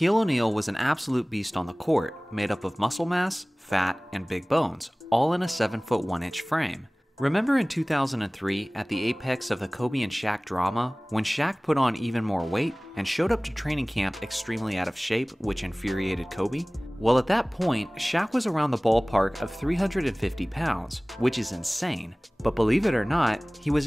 Shaquille O'Neal was an absolute beast on the court, made up of muscle mass, fat, and big bones, all in a 7 foot 1 inch frame. Remember in 2003, at the apex of the Kobe and Shaq drama, when Shaq put on even more weight and showed up to training camp extremely out of shape, which infuriated Kobe? Well, at that point, Shaq was around the ballpark of 350 pounds, which is insane. But believe it or not, he was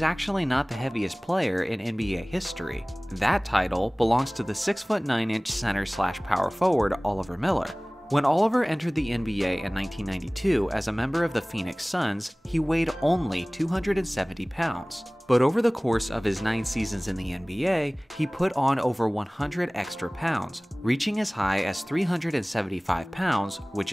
actually not the heaviest player in NBA history. That title belongs to the 6'9 inch center slash power forward Oliver Miller. When Oliver entered the NBA in 1992 as a member of the Phoenix Suns, he weighed only 270 pounds. But over the course of his nine seasons in the NBA, he put on over 100 extra pounds, reaching as high as 375 pounds, which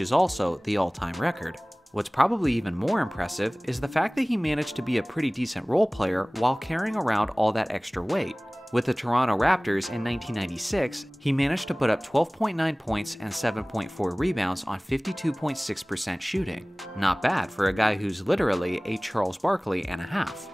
is also the all time record. What's probably even more impressive is the fact that he managed to be a pretty decent role player while carrying around all that extra weight. With the Toronto Raptors in 1996, he managed to put up 12.9 points and 7.4 rebounds on 52.6% shooting. Not bad for a guy who's literally a Charles Barkley and a half.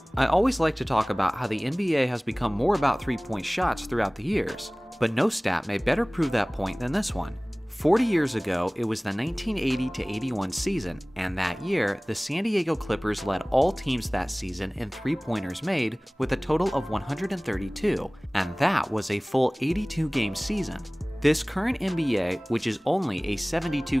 I always like to talk about how the NBA has become more about three point shots throughout the years, but no stat may better prove that point than this one. 40 years ago, it was the 1980 to 81 season, and that year, the San Diego Clippers led all teams that season in three pointers made with a total of 132, and that was a full 82 game season. This current NBA, which is only a 72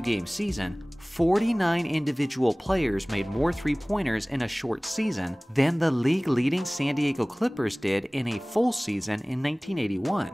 game season, 49 individual players made more three pointers in a short season than the league leading San Diego Clippers did in a full season in 1981.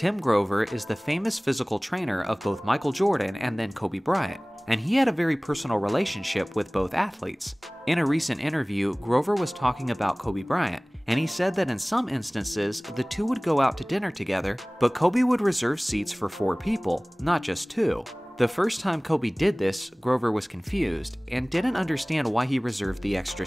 Tim Grover is the famous physical trainer of both Michael Jordan and then Kobe Bryant, and he had a very personal relationship with both athletes. In a recent interview, Grover was talking about Kobe Bryant, and he said that in some instances, the two would go out to dinner together, but Kobe would reserve seats for four people, not just two. The first time Kobe did this, Grover was confused and didn't understand why he reserved the extra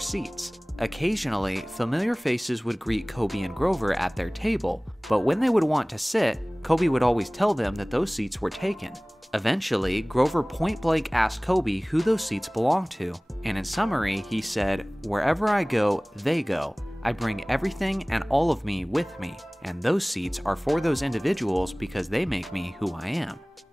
seats. Occasionally, familiar faces would greet Kobe and Grover at their table, but when they would want to sit, Kobe would always tell them that those seats were taken. Eventually, Grover point blank asked Kobe who those seats belonged to, and in summary, he said, Wherever I go, they go. I bring everything and all of me with me, and those seats are for those individuals because they make me who I am.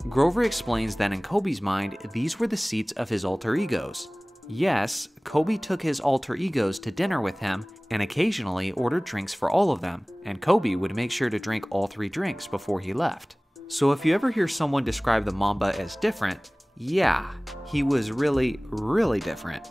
Grover explains that in Kobe's mind, these were the seats of his alter egos. Yes, Kobe took his alter egos to dinner with him and occasionally ordered drinks for all of them, and Kobe would make sure to drink all three drinks before he left. So if you ever hear someone describe the Mamba as different, yeah, he was really, really different.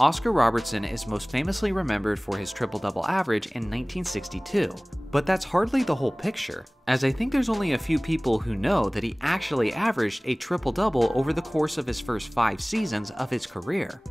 Oscar Robertson is most famously remembered for his triple double average in 1962, but that's hardly the whole picture, as I think there's only a few people who know that he actually averaged a triple double over the course of his first five seasons of his career.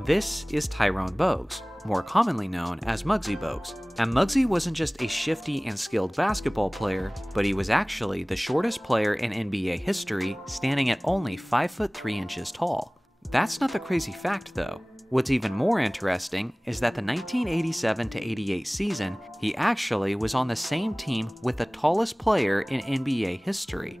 This is Tyrone Bogues, more commonly known as Muggsy Bogues. And Muggsy wasn't just a shifty and skilled basketball player, but he was actually the shortest player in NBA history, standing at only 5 foot 3 inches tall. That's not the crazy fact though. What's even more interesting is that the 1987 88 season, he actually was on the same team with the tallest player in NBA history,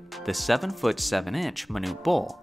the 7 foot 7 inch Manute Bol.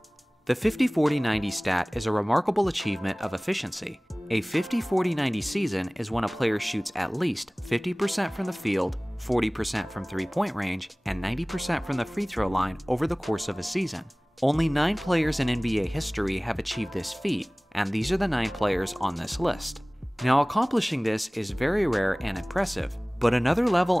The 50 40 90 stat is a remarkable achievement of efficiency. A 50 40 90 season is when a player shoots at least 50% from the field, 40% from three point range, and 90% from the free throw line over the course of a season. Only 9 players in NBA history have achieved this feat, and these are the 9 players on this list. Now, accomplishing this is very rare and impressive, but another level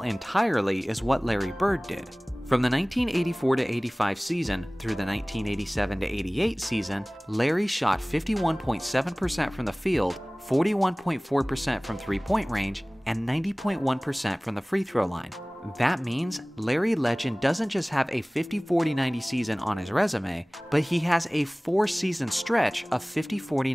entirely is what Larry Bird did. From the 1984 to 85 season through the 1987 to 88 season, Larry shot 51.7% from the field, 41.4% from three point range, and 90.1% from the free throw line. That means Larry Legend doesn't just have a 50 40 90 season on his resume, but he has a four season stretch of 50 40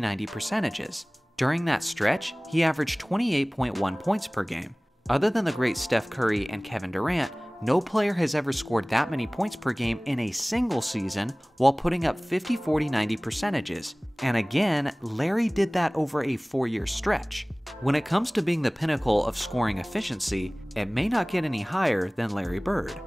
90 percentages. During that stretch, he averaged 28.1 points per game. Other than the great Steph Curry and Kevin Durant, no player has ever scored that many points per game in a single season while putting up 50 40 90 percentages. And again, Larry did that over a four year stretch. When it comes to being the pinnacle of scoring efficiency, it may not get any higher than Larry Bird.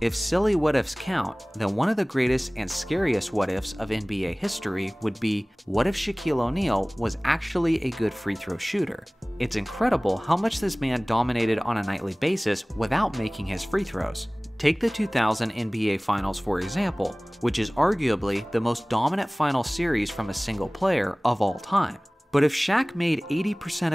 If silly what ifs count, then one of the greatest and scariest what ifs of NBA history would be what if Shaquille O'Neal was actually a good free throw shooter? It's incredible how much this man dominated on a nightly basis without making his free throws. Take the 2000 NBA Finals for example, which is arguably the most dominant final series from a single player of all time. But if Shaq made 80%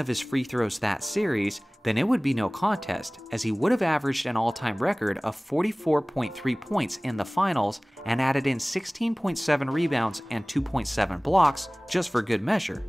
of his free throws that series, then it would be no contest, as he would have averaged an all time record of 44.3 points in the finals and added in 16.7 rebounds and 2.7 blocks just for good measure.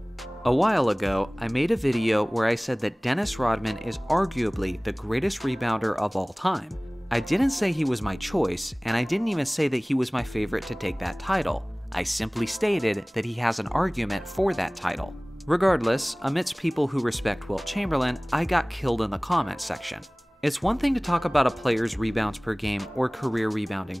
A while ago, I made a video where I said that Dennis Rodman is arguably the greatest rebounder of all time. I didn't say he was my choice, and I didn't even say that he was my favorite to take that title. I simply stated that he has an argument for that title. Regardless, amidst people who respect Wilt Chamberlain, I got killed in the comments section. It's one thing to talk about a player's rebounds per game or career rebounding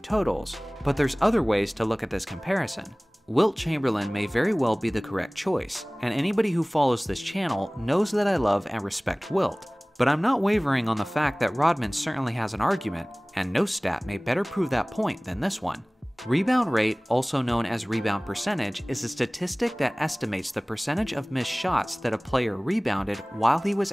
totals, but there's other ways to look at this comparison. Wilt Chamberlain may very well be the correct choice, and anybody who follows this channel knows that I love and respect Wilt, but I'm not wavering on the fact that Rodman certainly has an argument, and no stat may better prove that point than this one. Rebound rate, also known as rebound percentage, is a statistic that estimates the percentage of missed shots that a player rebounded while he was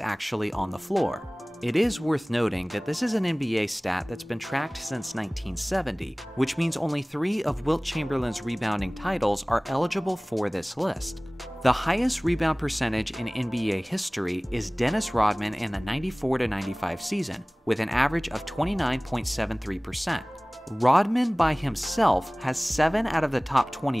actually on the floor. It is worth noting that this is an NBA stat that's been tracked since 1970, which means only three of Wilt Chamberlain's rebounding titles are eligible for this list. The highest rebound percentage in NBA history is Dennis Rodman in the 94 95 season, with an average of 29.73%. Rodman by himself has 7 out of the top 20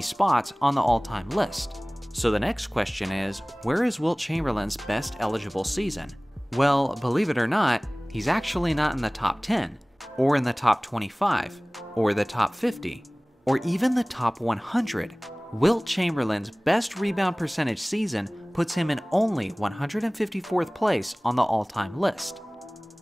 spots on the all time list. So the next question is where is Wilt Chamberlain's best eligible season? Well, believe it or not, he's actually not in the top 10, or in the top 25, or the top 50, or even the top 100. Wilt Chamberlain's best rebound percentage season puts him in only 154th place on the all time list.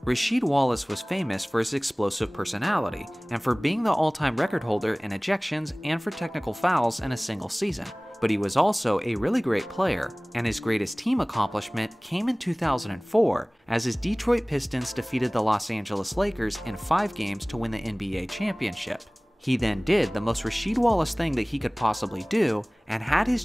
Rasheed Wallace was famous for his explosive personality and for being the all time record holder in ejections and for technical fouls in a single season. But he was also a really great player, and his greatest team accomplishment came in 2004 as his Detroit Pistons defeated the Los Angeles Lakers in five games to win the NBA championship. He then did the most Rasheed Wallace thing that he could possibly do and had his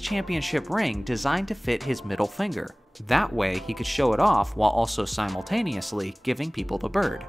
championship ring designed to fit his middle finger. That way, he could show it off while also simultaneously giving people the bird.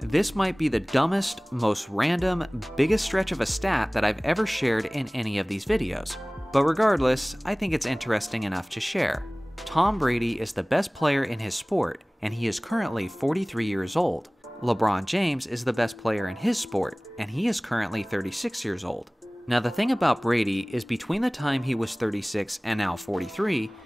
This might be the dumbest, most random, biggest stretch of a stat that I've ever shared in any of these videos, but regardless, I think it's interesting enough to share. Tom Brady is the best player in his sport, and he is currently 43 years old. LeBron James is the best player in his sport, and he is currently 36 years old. Now, the thing about Brady is between the time he was 36 and now 43,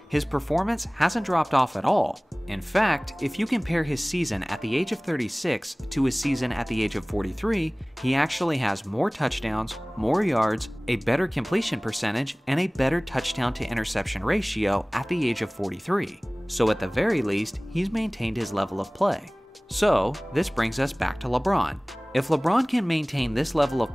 his performance hasn't dropped off at all. In fact, if you compare his season at the age of 36 to his season at the age of 43, he actually has more touchdowns, more yards, a better completion percentage, and a better touchdown to interception ratio at the age of 43. So, at the very least, he's maintained his level of play. So, this brings us back to LeBron. If LeBron can maintain this level of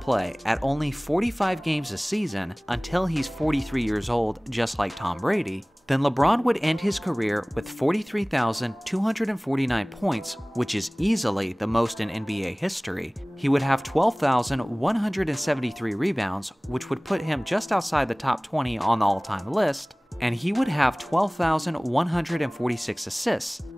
play at only 45 games a season until he's 43 years old, just like Tom Brady, then LeBron would end his career with 43,249 points, which is easily the most in NBA history. He would have 12,173 rebounds, which would put him just outside the top 20 on the all time list, and he would have 12,146 assists,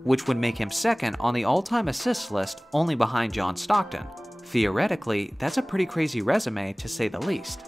which would make him second on the all time assists list only behind John Stockton. Theoretically, that's a pretty crazy resume to say the least.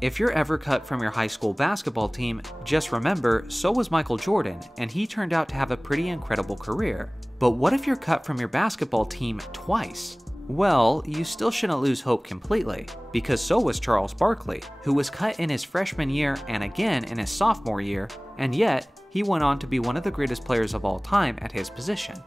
If you're ever cut from your high school basketball team, just remember, so was Michael Jordan, and he turned out to have a pretty incredible career. But what if you're cut from your basketball team twice? Well, you still shouldn't lose hope completely, because so was Charles Barkley, who was cut in his freshman year and again in his sophomore year, and yet he went on to be one of the greatest players of all time at his position.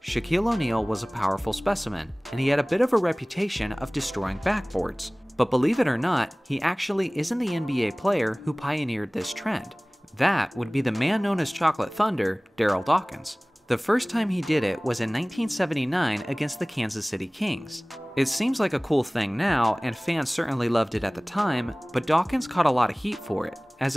Shaquille O'Neal was a powerful specimen, and he had a bit of a reputation of destroying backboards. But believe it or not, he actually isn't the NBA player who pioneered this trend. That would be the man known as Chocolate Thunder, Darryl Dawkins. The first time he did it was in 1979 against the Kansas City Kings. It seems like a cool thing now, and fans certainly loved it at the time, but Dawkins caught a lot of heat for it, as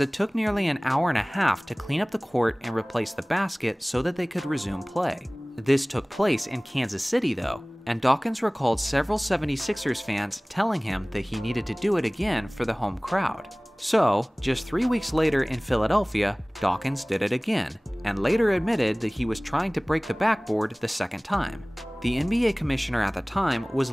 it took nearly an hour and a half to clean up the court and replace the basket so that they could resume play. This took place in Kansas City, though, and Dawkins recalled several 76ers fans telling him that he needed to do it again for the home crowd. So, just three weeks later in Philadelphia, Dawkins did it again, and later admitted that he was trying to break the backboard the second time. The NBA commissioner at the time was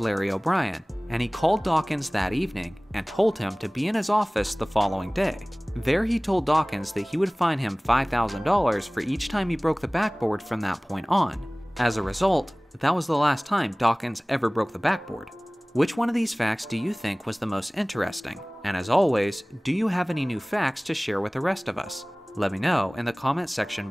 Larry O'Brien, and he called Dawkins that evening and told him to be in his office the following day. There, he told Dawkins that he would fine him $5,000 for each time he broke the backboard from that point on. As a result, that was the last time Dawkins ever broke the backboard. Which one of these facts do you think was the most interesting? And as always, do you have any new facts to share with the rest of us? Let me know in the comment section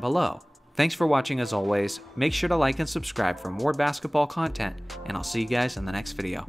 below. Thanks for watching as always, make sure to like and subscribe for more basketball content, and I'll see you guys in the next video.